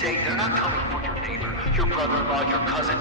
Today they're not coming for your neighbor, your brother-in-law, your cousin.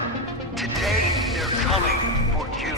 Today they're coming for you.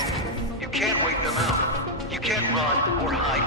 You can't wait them out. You can't run or hide.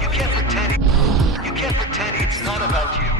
You can't pretend. You can't pretend it's not about you.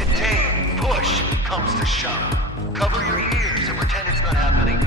Today, push comes to shove. Cover your ears and pretend it's not happening.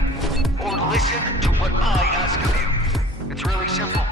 Or listen to what I ask of you. It's really simple.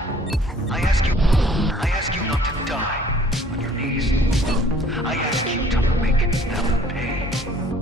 I ask you, I ask you not to die on your knees. I ask you to make them pay.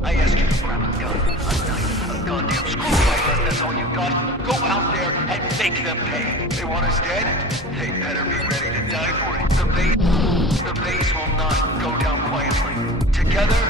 I ask you to grab a gun, a knife, a goddamn screwdriver. That's all you got. Go out there and make them pay. They want us dead? They better be ready to die for it. The base, the base will not go down quietly. Together,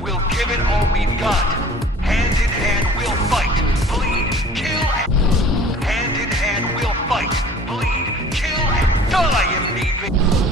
we'll give it all we've got. Hand in hand, we'll fight, bleed, kill, and... Hand in hand, we'll fight, bleed, kill, and die if.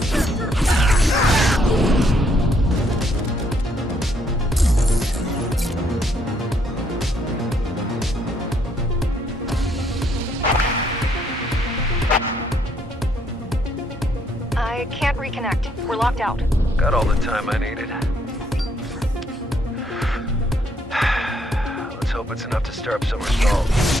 Out. Got all the time I needed. Let's hope it's enough to stir up some resolve.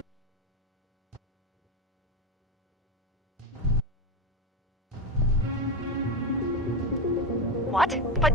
What? But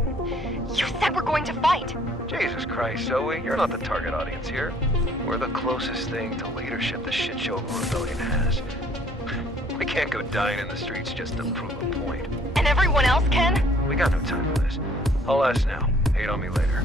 you said we're going to fight. Jesus Christ, Zoe, you're not the target audience here. We're the closest thing to leadership the shitshow of a rebellion has. We can't go dying in the streets just to prove a point. Everyone else can? We got no time for this. I'll ask now. Hate on me later.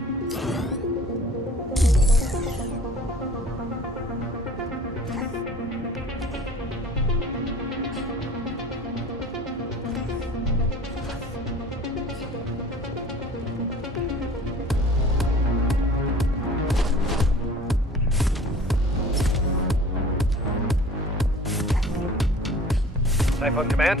Typhon Command?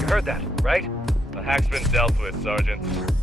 You heard that, right? The hack's been dealt with, Sergeant.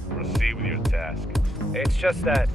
Proceed with your task. It's just that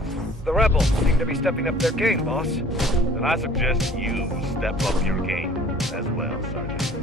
the rebels seem to be stepping up their game, boss. Then I suggest you step up your game as well, Sergeant.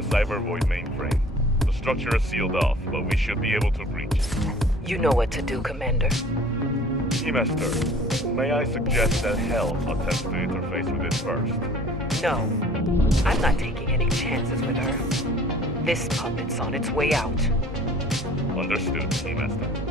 Keymaster, another Cyber Void mainframe. The structure is sealed off, but we should be able to breach it. You know what to do, Commander. Master, may I suggest that Hel attempts to interface with it first? No, I'm not taking any chances with her. This puppet's on its way out. Understood, Master.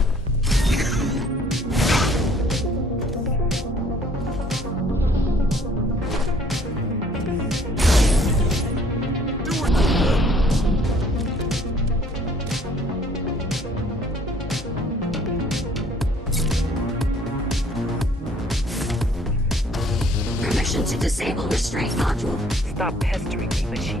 Stop pestering me, machine.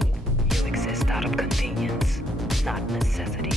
You exist out of convenience, not necessity.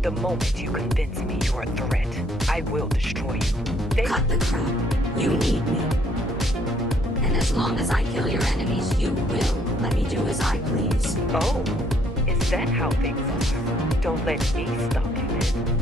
The moment you convince me you're a threat, I will destroy you. Then Cut the crap. You need me. And as long as I kill your enemies, you will let me do as I please. Oh, is that how things are? Don't let me stop you then.